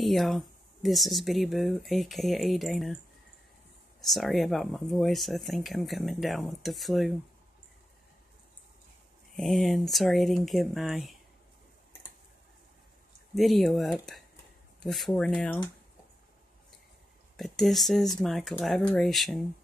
Hey y'all, this is Bitty Boo, aka Dana. Sorry about my voice, I think I'm coming down with the flu. And sorry I didn't get my video up before now. But this is my collaboration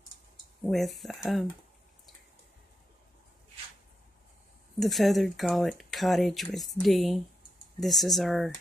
with um, the Feathered Cottage with Dee. This is our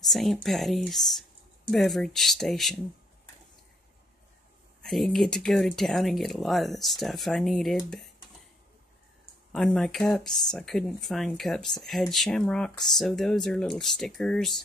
St. Patty's beverage station. I didn't get to go to town and get a lot of the stuff I needed, but on my cups, I couldn't find cups that had shamrocks, so those are little stickers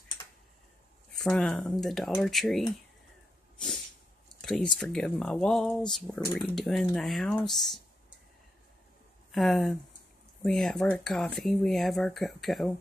from the Dollar Tree. Please forgive my walls. We're redoing the house. Uh, we have our coffee, we have our cocoa.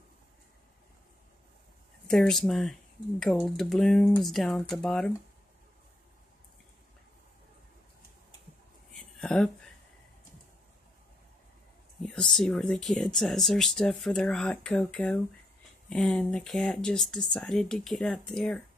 There's my gold doubloons down at the bottom. And up. You'll see where the kids has their stuff for their hot cocoa. And the cat just decided to get up there.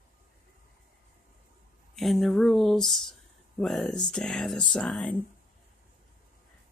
And the rules was to have a sign.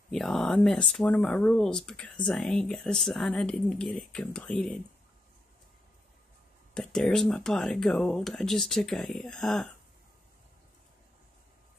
Y'all, I missed one of my rules because I ain't got a sign. I didn't get it completed. But there's my pot of gold. I just took a uh,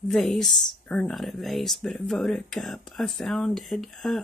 vase, or not a vase, but a Voda cup. I found at uh,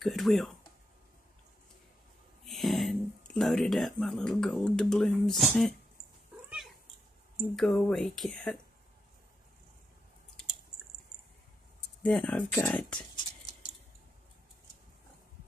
Goodwill and loaded up my little gold doubloons in it. Go away, cat. Then I've got,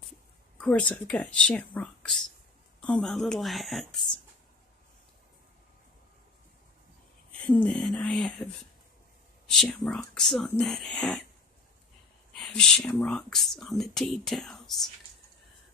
of course, I've got shamrocks on my little hats. And then I have shamrocks on that hat. Have shamrocks on the tea towels.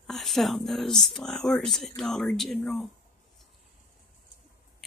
I found those flowers at Dollar General.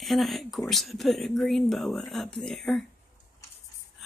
And I, of course, I put a green boa up there.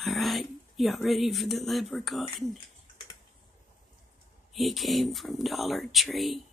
All right, y'all ready for the leprechaun? He came from Dollar Tree.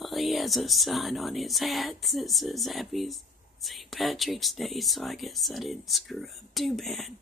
Well, he has a sign on his hat that says Happy St. Patrick's Day, so I guess I didn't screw up too bad.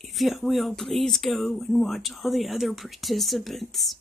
If you will, please go and watch all the other participants.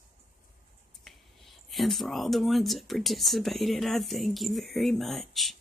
And for all the ones that participated, I thank you very much.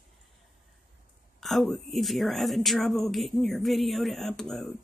if you're having trouble getting your video to upload,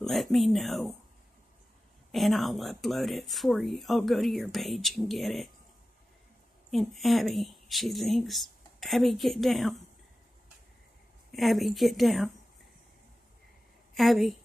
let me know and I'll upload it for you. I'll go to your page and get it. And Abby, she thinks, Abby, get down. Abby, get down. Abby.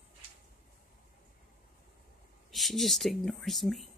She just ignores me.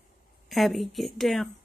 Abby, get down.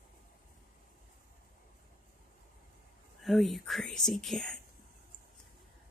Oh, you crazy cat.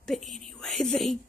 But anyway, they.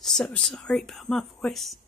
So sorry about my voice.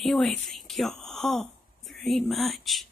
Anyway, thank you all very much.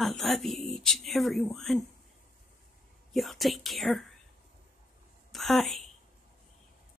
I love you, each and every one. Y'all take care. Bye.